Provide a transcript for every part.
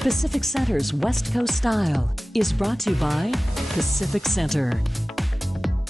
Pacific Centre's West Coast Style is brought to you by Pacific Centre.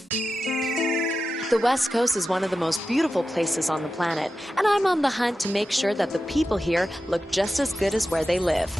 The West Coast is one of the most beautiful places on the planet, and I'm on the hunt to make sure that the people here look just as good as where they live.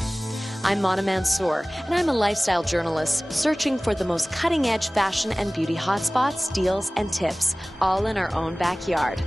I'm Mona Mansour, and I'm a lifestyle journalist searching for the most cutting edge fashion and beauty hotspots, deals, and tips, all in our own backyard.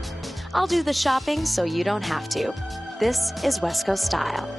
I'll do the shopping so you don't have to. This is West Coast Style.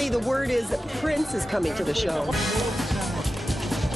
Apparently, the word is Prince is coming to the show.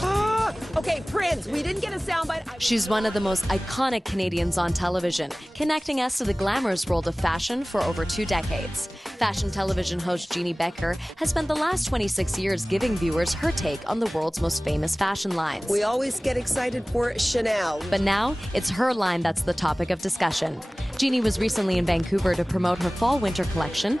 Ah, okay, Prince, we didn't get a soundbite. She's one of the most iconic Canadians on television, connecting us to the glamorous world of fashion for over two decades. Fashion television host Jeanne Beker has spent the last 26 years giving viewers her take on the world's most famous fashion lines. We always get excited for Chanel. But now, it's her line that's the topic of discussion. Jeanne was recently in Vancouver to promote her fall winter collection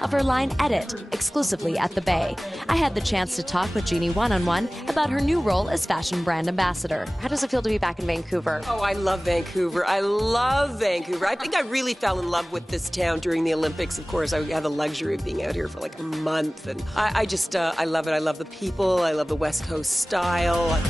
of her line Edit, exclusively at the Bay. I had the chance to talk with Jeanne one on one about her new role as fashion brand ambassador. How does it feel to be back in Vancouver? Oh, I love Vancouver. I love Vancouver. I think I really fell in love with this town during the Olympics. Of course, I had the luxury of being out here for like a month, and I, I just uh, I love it. I love the people. I love the West Coast style.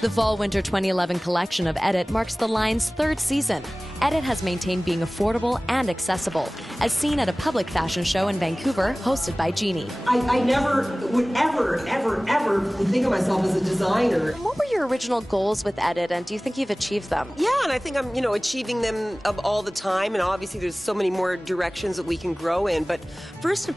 The Fall Winter 2011 collection of Edit marks the line's third season. Edit has maintained being affordable and accessible, as seen at a public fashion show in Vancouver hosted by Jeanne. I, I never would ever, ever, ever think of myself as a designer. What were your original goals with Edit, and do you think you've achieved them? Yeah, and I think I'm, you know, achieving them of all the time. And obviously, there's so many more directions that we can grow in. But first and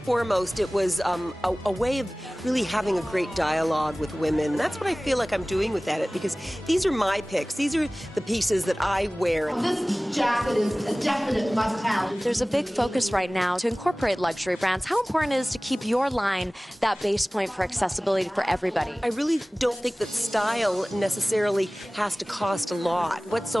foremost, it was um, a, a way of really having a great dialogue with women. And that's what I feel like I'm doing with Edit because these are my picks. These are the pieces that I wear. This jacket is a definite must-have. There's a big focus right now to incorporate luxury brands. How important is to keep your line that base point for accessibility for everybody? I really don't think that style necessarily has to cost a lot. What's so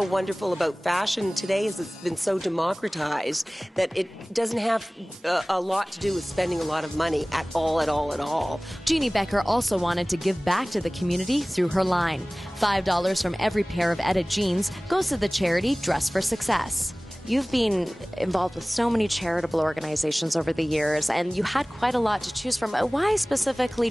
wonderful about fashion today is it's been so democratized that it doesn't have uh, a lot to do with spending a lot of money at all, at all, at all. Jeanne Beker also wanted to give back to the community through her line. $5 from every pair of Edit jeans goes to the charity Dress for Success. You've been involved with so many charitable organizations over the years, and you had quite a lot to choose from. Uh, why specifically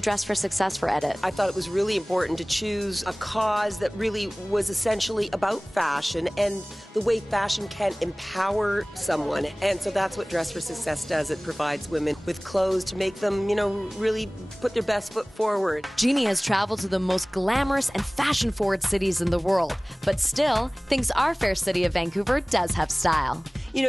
Dress for Success for Edit? I thought it was really important to choose a cause that really was essentially about fashion and the way fashion can empower someone. And so that's what Dress for Success does. It provides women with clothes to make them, you know, really put their best foot forward. Jeanne has traveled to the most glamorous and fashion forward cities in the world, but still thinks our fair city of Vancouver does have style. You know,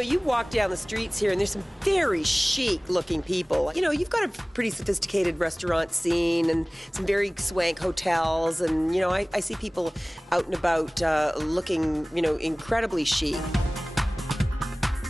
you walk down the streets here and there's some very chic looking people. You know, you've got a pretty sophisticated restaurant scene and some very swank hotels. And, you know, I, I see people out and about uh, looking, you know, incredibly chic.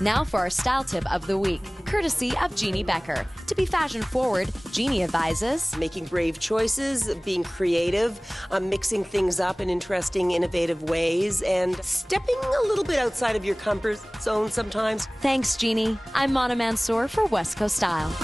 Now for our style tip of the week, courtesy of Jeanne Beker. To be fashion forward, Jeanne advises making brave choices, being creative, um, mixing things up in interesting, innovative ways, and stepping a little bit outside of your comfort zone sometimes. Thanks, Jeanne. I'm Mona Mansour for West Coast Style.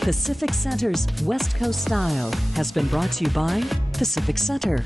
Pacific Centre's West Coast Style has been brought to you by Pacific Centre.